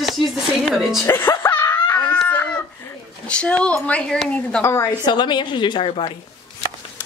just use the same footage. I'm so chill. My hair needs to All right, so let me introduce everybody.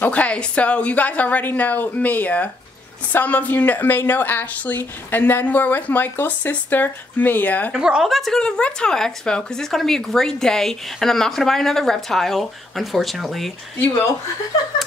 Okay, so you guys already know Mia. Some of you kn may know Ashley, and then we're with Michael's sister, Mia. And we're all about to go to the Reptile Expo because it's going to be a great day, and I'm not going to buy another reptile, unfortunately. You will.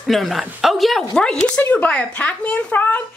No, I'm not. Oh, yeah, right. You said you would buy a Pac-Man frog?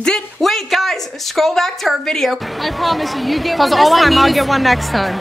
Did, wait, guys, scroll back to our video. I promise you, you get one all this I time, need I'll get one next time.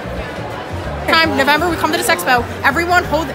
time, November, we come to this expo. Everyone hold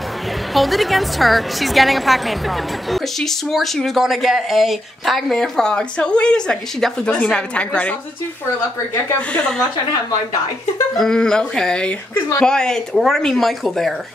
hold it against her. She's getting a Pac-Man frog. Because she swore she was going to get a Pac-Man frog. So wait a second. She definitely doesn't even have a tank ready. substitute for a leopard gecko because I'm not trying to have mine die. Mm, okay. But we're going to meet Michael there.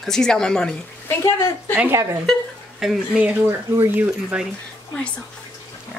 Because he's got my money. and Kevin. And Kevin. and Mia, who are, who are you inviting? Myself.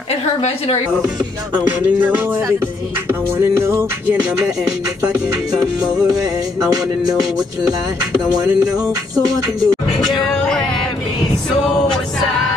And her imaginary. Oh, I wanna know everything. I wanna know your number and if I can come over and I wanna know what you like. I wanna know so I can do. You and me suicidal,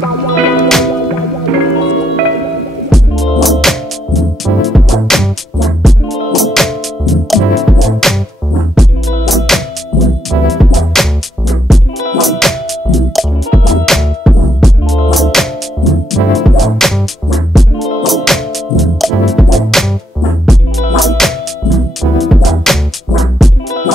Hey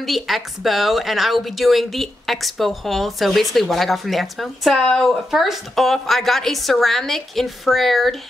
from the expo and I will be doing the expo haul. So basically what I got from the expo. So first off, I got a ceramic infrared,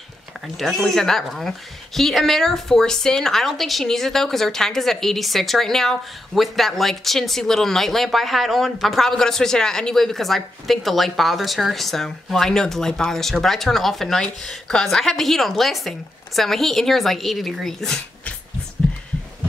I definitely said that wrong, heat emitter for Sin. I don't think she needs it though because her tank is at 86 right now with that like chintzy little night lamp I had on. I'm probably going to switch it out anyway because I think the light bothers her. So, well I know the light bothers her, but I turn it off at night because I have the heat on blasting. So my heat in here is like 80 degrees.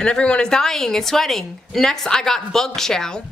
and everyone is dying and sweating. Next, I got bug chow.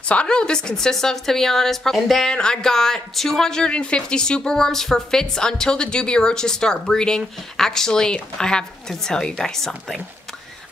So I don't know what this consists of, to be honest. Prob- And then I got 250 superworms for Fitz until the dubia roaches start breeding. Actually, I have to tell you guys something.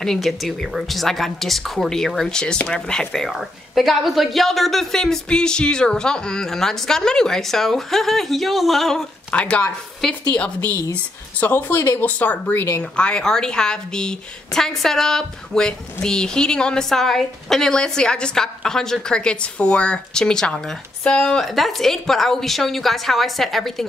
I didn't get dubia roaches. I got discordia roaches, whatever the heck they are. The guy was like, yeah, they're the same species or something. And I just got them anyway, so YOLO. I got 50 of these, so hopefully they will start breeding. I already have the tank set up with the heating on the side. And then lastly, I just got 100 crickets for chimichanga. So that's it, but I will be showing you guys how I set everything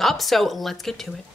up, so let's get to it.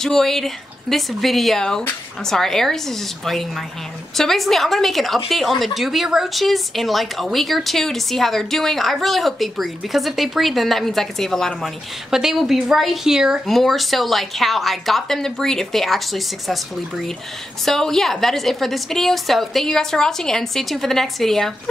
Enjoyed this video. I'm sorry, Aries is just biting my hand. So basically, I'm gonna make an update on the dubia roaches in like a week or two to see how they're doing. I really hope they breed because if they breed, then that means I can save a lot of money. But they will be right here, more so like how I got them to breed if they actually successfully breed. So yeah, that is it for this video. So thank you guys for watching and stay tuned for the next video.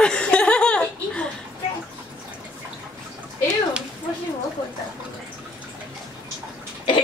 Ew, what do you look like that?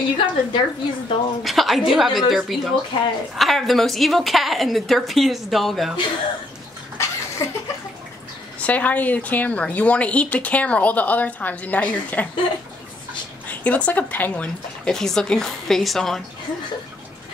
You got the derpiest dog. I do have the a derpy dog. cat. I have the most evil cat and the derpiest doggo. Say hi to the camera. You want to eat the camera all the other times, and now you're camera. he looks like a penguin if he's looking face on.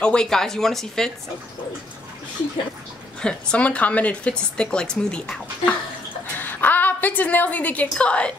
Oh wait, guys, you want to see Fitz? Someone commented Fitz is thick like smoothie. Ow. ah, Fitz's nails need to get cut.